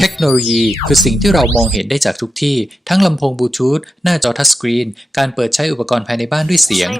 เทคโนโลยีคือสิ่งที่เรามองเห็นได้จากทุกที่ ทั้งลำโพงบลูทูธหน้าจอทัชสกรีน การเปิดใช้อุปกรณ์ภายในบ้านด้วยเสียง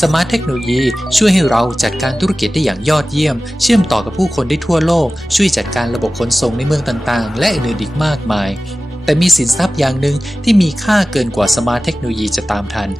สมาร์ทเทคโนโลยีช่วยให้เราจัดการธุรกิจได้อย่างยอดเยี่ยม เชื่อมต่อกับผู้คนได้ทั่วโลก ช่วยจัดการระบบขนส่งในเมืองต่างๆ และอื่นๆอีกมากมาย แต่มีสินทรัพย์อย่างหนึ่งที่มีค่าเกินกว่าสมาร์ทเทคโนโลยีจะตามทัน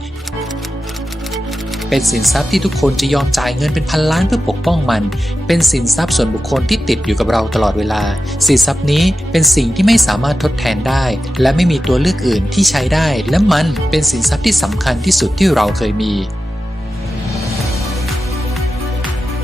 เป็นสินทรัพย์ที่ทุกคนจะยอมจ่ายเงินเป็นพันล้านเพื่อปกป้องมัน เป็นสินทรัพย์ส่วนบุคคลที่ติดอยู่กับเราตลอดเวลา สินทรัพย์นี้เป็นสิ่งที่ไม่สามารถทดแทนได้ และไม่มีตัวเลือกอื่นที่ใช้ได้ และมันเป็นสินทรัพย์ที่สำคัญที่สุดที่เราเคยมี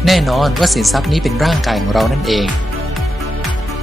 แน่นอนว่าสินทรัพย์นี้เป็นร่างกายของเรานั่นเอง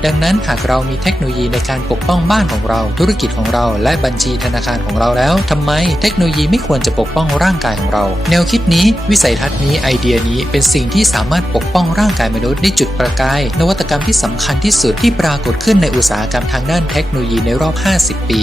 ดังนั้นหากเรามีเทคโนโลยีในการปกป้องบ้านของเรา ธุรกิจของเรา และบัญชีธนาคารของเราแล้วทำไมเทคโนโลยีไม่ควรจะปกป้องร่างกายของเรา แนวคิดนี้ วิสัยทัศน์นี้ไอเดียนี้เป็นสิ่งที่สามารถปกป้องร่างกายมนุษย์ได้จุดประกาย นวัตกรรมที่สำคัญที่สุดที่ปรากฏขึ้นในอุตสาหกรรมทางด้านเทคโนโลยีในรอบ 50 ปี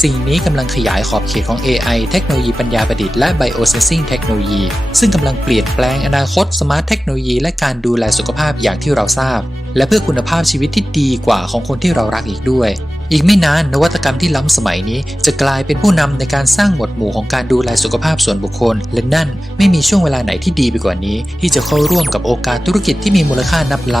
สิ่งนี้กำลังขยายขอบเขตของ AI เทคโนโลยีปัญญาประดิษฐ์และ Biosensing เทคโนโลยี ซึ่งกำลังเปลี่ยนแปลงอนาคตสมาร์ทเทคโนโลยีและการดูแลสุขภาพอย่างที่เราทราบและเพื่อคุณภาพชีวิตที่ดีกว่าของคนที่เรารักอีกด้วย อีกไม่นานนวัตกรรมที่ล้ำสมัยนี้ จะกลายเป็นผู้นำในการสร้างหมวดหมู่ของการดูแลสุขภาพส่วนบุคคล และนั่นไม่มีช่วงเวลาไหนที่ดีไปกว่านี้ ที่จะเข้าร่วมกับโอกาสธุรกิจที่มีมูลค่านับล้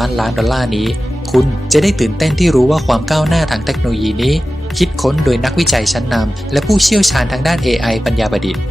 านล้านดอลลาร์นี้ คุณจะได้ตื่นเต้นที่รู้ว่าความก้าวหน้าทางเทคโนโลยีนี้ คิดค้นโดยนักวิจัยชั้นนำและผู้เชี่ยวชาญทางด้าน AI ปัญญาประดิษฐ์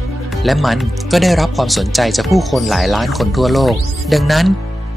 และมันก็ได้รับความสนใจจากผู้คนหลายล้านคนทั่วโลก ดังนั้น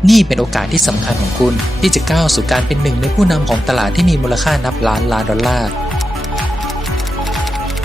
นี่เป็นโอกาสที่สำคัญของคุณ ที่จะก้าวสู่การเป็นหนึ่งในผู้นำของตลาดที่มีมูลค่านับล้านล้านดอลลาร์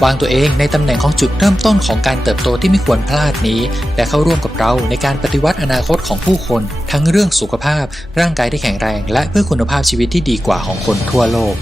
วางตัวเองในตำแหน่งของจุดเริ่มต้นของการเติบโตที่ไม่ควรพลาดนี้ และเข้าร่วมกับเราในการปฏิวัติอนาคตของผู้คน ทั้งเรื่องสุขภาพ ร่างกายที่แข็งแรง และเพื่อคุณภาพชีวิตที่ดีกว่าของคนทั่วโลก